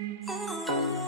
Ooh.